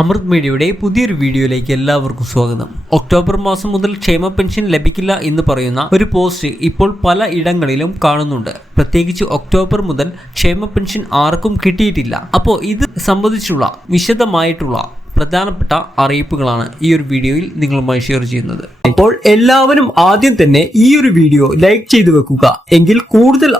അമൃത് മീഡിയയുടെ പുതിയൊരു വീഡിയോയിലേക്ക് എല്ലാവർക്കും സ്വാഗതം. ഒക്ടോബർ മാസം മുതൽ ക്ഷേമ പെൻഷൻ ലഭിക്കില്ല എന്ന് പറയുന്ന ഒരു പോസ്റ്റ് ഇപ്പോൾ പല ഇടങ്ങളിലും കാണുന്നുണ്ട്. പ്രത്യേകിച്ച് ഒക്ടോബർ മുതൽ ക്ഷേമ പെൻഷൻ ആർക്കും കിട്ടിയിട്ടില്ല. അപ്പോൾ ഇത് സംബന്ധിച്ചുള്ള വിശദമായിട്ടുള്ള പ്രധാനപ്പെട്ട അറിയിപ്പുകളാണ് ഈ ഒരു വീഡിയോയിൽ നിങ്ങളുമായി ഷെയർ ചെയ്യുന്നത്. അപ്പോൾ എല്ലാവരും ആദ്യം തന്നെ ഈ ഒരു വീഡിയോ ലൈക്ക് ചെയ്തു വെക്കുക. എങ്കിൽ കൂടുതൽ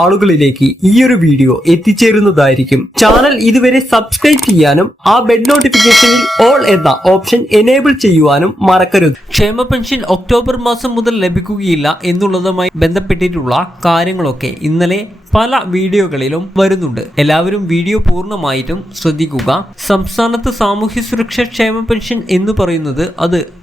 ആളുകളിലേക്ക് ഈ ഒരു വീഡിയോ എത്തിച്ചേരുന്നതായിരിക്കും. ചാനൽ ഇതുവരെ സബ്സ്ക്രൈബ് ചെയ്യാനും ആ ബെഡ് നോട്ടിഫിക്കേഷനിൽ ഓൾ എന്ന ഓപ്ഷൻ എനേബിൾ ചെയ്യുവാനും മറക്കരുത്. ക്ഷേമ പെൻഷൻ ഒക്ടോബർ മാസം മുതൽ ലഭിക്കുകയില്ല എന്നുള്ളതുമായി ബന്ധപ്പെട്ടിട്ടുള്ള കാര്യങ്ങളൊക്കെ ഇന്നലെ പല വീഡിയോകളിലും വരുന്നുണ്ട്. എല്ലാവരും വീഡിയോ പൂർണമായിട്ടും ശ്രദ്ധിക്കുക. സംസ്ഥാനത്ത് സാമൂഹ്യ സുരക്ഷാ ക്ഷേമ പെൻഷൻ എന്ന് പറയുന്നത് അത്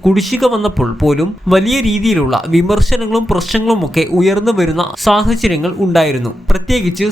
കുടിശ്ശിക വന്നപ്പോൾ പോലും വലിയ രീതിയിലുള്ള വിമർശനങ്ങളും പ്രശ്നങ്ങളും ഒക്കെ ഉയർന്നു വരുന്ന സാഹചര്യങ്ങൾ ഉണ്ടായിരുന്നു. പ്രത്യേകിച്ച്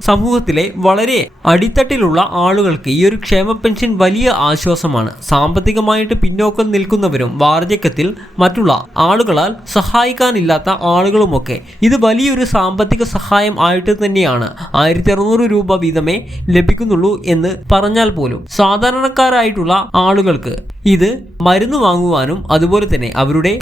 സമൂഹത്തിലെ വളരെ അടിത്തട്ടിലുള്ള ആളുകൾക്ക് ഈ ഒരു ക്ഷേമ പെൻഷൻ വലിയ ആശ്വാസമാണ്. സാമ്പത്തികമായിട്ട് പിന്നോക്കം നിൽക്കുന്നവരും വാർദ്ധക്യത്തിൽ മറ്റുള്ള ആളുകളാൽ സഹായിക്കാനില്ലാത്ത ആളുകളുമൊക്കെ ഇത് വലിയൊരു സാമ്പത്തിക സഹായം ആയിട്ട് തന്നെയാണ്. ആയിരത്തി അറുന്നൂറ് രൂപ വീതമേ ലഭിക്കുന്നുള്ളൂ എന്ന് പറഞ്ഞാൽ പോലും സാധാരണക്കാരായിട്ടുള്ള ആളുകൾക്ക് ഇത് മരുന്ന് വാങ്ങുവാനും അതുപോലെ തന്നെ അവരുടെ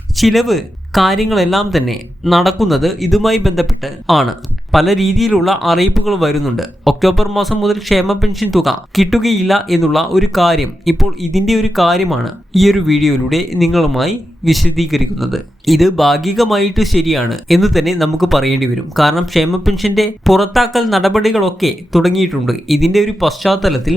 ചിലവ് കാര്യങ്ങളെല്ലാം തന്നെ നടക്കുന്നത് ഇതുമായി ബന്ധപ്പെട്ട് ആണ്. പല രീതിയിലുള്ള അറിയിപ്പുകൾ വരുന്നുണ്ട്. ഒക്ടോബർ മാസം മുതൽ ക്ഷേമ പെൻഷൻ തുക കിട്ടുകയില്ല എന്നുള്ള ഒരു കാര്യം ഇപ്പോൾ ഇതിന്റെ ഒരു കാര്യമാണ് ഈ ഒരു വീഡിയോയിലൂടെ നിങ്ങളുമായി വിശദീകരിക്കുന്നത്. ഇത് ഭാഗികമായിട്ട് ശരിയാണ് എന്ന് തന്നെ നമുക്ക് പറയേണ്ടി വരും. കാരണം ക്ഷേമ പെൻഷന്റെ പുറത്താക്കൽ നടപടികളൊക്കെ തുടങ്ങിയിട്ടുണ്ട്. ഇതിന്റെ ഒരു പശ്ചാത്തലത്തിൽ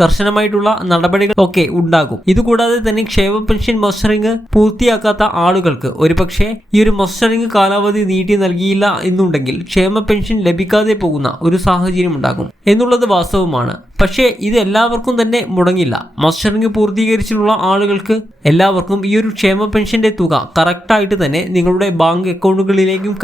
കർശനമായിട്ടുള്ള നടപടികൾ ഒക്കെ ഉണ്ടാകും. ഇതുകൂടാതെ തന്നെ ക്ഷേമ പെൻഷൻ മസ്റ്ററിംഗ് പൂർത്തിയാക്കാത്ത ആളുകൾക്ക് ഒരുപക്ഷെ ഈ ഒരു മസ്റ്ററിംഗ് കാലാവധി നീട്ടി നൽകിയില്ല എന്നുണ്ടെങ്കിൽ ക്ഷേമ പെൻഷൻ ലഭിക്കാതെ പോകുന്ന ഒരു സാഹചര്യം ഉണ്ടാകും. എന്നുള്ളത് വാസ്തവമാണ്. പക്ഷേ ഇത് എല്ലാവർക്കും തന്നെ മുടങ്ങില്ല. മസ്റ്ററിംഗ് പൂർത്തീകരിച്ചിട്ടുള്ള ആളുകൾക്ക് എല്ലാവർക്കും ഈ ഒരു ക്ഷേമ പെൻഷന്റെ തുക കറക്റ്റായിട്ട് തന്നെ നിങ്ങളുടെ ബാങ്ക് അക്കൗണ്ടുകളിലേക്കും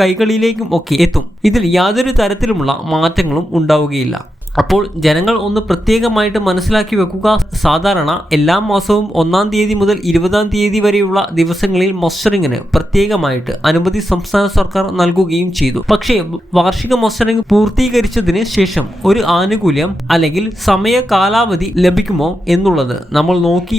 കൈകളിലേക്കും ഒക്കെ എത്തും. ഇതിൽ യാതൊരു തരത്തിലുമുള്ള മാറ്റങ്ങളും ഉണ്ടാവുകയില്ല. അപ്പോൾ ജനങ്ങൾ ഒന്ന് പ്രത്യേകമായിട്ട് മനസ്സിലാക്കി വെക്കുക. സാധാരണ എല്ലാ മാസവും ഒന്നാം തീയതി മുതൽ ഇരുപതാം തീയതി വരെയുള്ള ദിവസങ്ങളിൽ മസ്റ്ററിങ്ങിന് പ്രത്യേകമായിട്ട് അനുമതി സംസ്ഥാന സർക്കാർ നൽകുകയും ചെയ്തു. പക്ഷേ വാർഷിക മസ്റ്ററിംഗ് പൂർത്തീകരിച്ചതിന് ശേഷം ഒരു ആനുകൂല്യം അല്ലെങ്കിൽ സമയ കാലാവധി ലഭിക്കുമോ എന്നുള്ളത് നമ്മൾ നോക്കി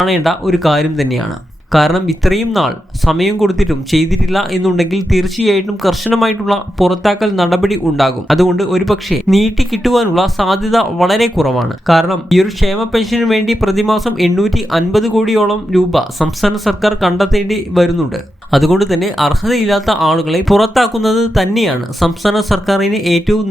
കാണേണ്ട ഒരു കാര്യം തന്നെയാണ്. കാരണം ഇത്രയും നാൾ സമയം കൊടുത്തിട്ടും ചെയ്തിട്ടില്ല എന്നുണ്ടെങ്കിൽ തീർച്ചയായിട്ടും കർശനമായിട്ടുള്ള പുറത്താക്കൽ നടപടി ഉണ്ടാകും. അതുകൊണ്ട് ഒരുപക്ഷെ നീട്ടി കിട്ടുവാനുള്ള സാധ്യത വളരെ കുറവാണ്. കാരണം ഈ ഒരു ക്ഷേമ പെൻഷന് വേണ്ടി പ്രതിമാസം എണ്ണൂറ്റി അൻപത് കോടിയോളം രൂപ സംസ്ഥാന സർക്കാർ കണ്ടെത്തേണ്ടി വരുന്നുണ്ട്. അതുകൊണ്ട് തന്നെ അർഹതയില്ലാത്ത ആളുകളെ പുറത്താക്കുന്നത് തന്നെയാണ് സംസ്ഥാന സർക്കാരിന് ഏറ്റവും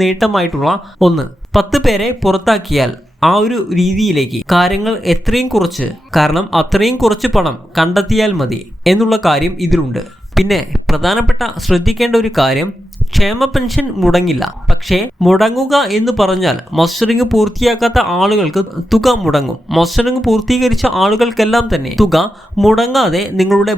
നേട്ടമായിട്ടുള്ള ഒന്ന്. പത്ത് പേരെ പുറത്താക്കിയാൽ ആ ഒരു രീതിയിലേക്ക് കാര്യങ്ങൾ എത്രയും കുറച്ച് കാരണം അത്രയും കുറച്ച് പണം കണ്ടെത്തിയാൽ മതി എന്നുള്ള കാര്യം ഇതിലുണ്ട്. പിന്നെ പ്രധാനപ്പെട്ട ശ്രദ്ധിക്കേണ്ട ഒരു കാര്യം ക്ഷേമ പെൻഷൻ മുടങ്ങില്ല. പക്ഷേ മുടങ്ങുക എന്ന് പറഞ്ഞാൽ മസ്റ്ററിംഗ് പൂർത്തിയാക്കാത്ത ആളുകൾക്ക് തുക മുടങ്ങും. മസ്റ്ററിംഗ് പൂർത്തീകരിച്ച ആളുകൾക്കെല്ലാം തന്നെ തുക മുടങ്ങാതെ നിങ്ങളുടെ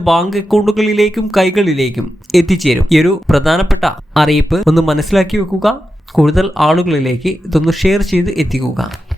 ബാങ്ക് അക്കൗണ്ടുകളിലേക്കും കൈകളിലേക്കും എത്തിച്ചേരും. ഈ ഒരു പ്രധാനപ്പെട്ട അറിയിപ്പ് ഒന്ന് മനസ്സിലാക്കി വെക്കുക. കൂടുതൽ ആളുകളിലേക്ക് ഇതൊന്ന് ഷെയർ ചെയ്ത് എത്തിക്കുക.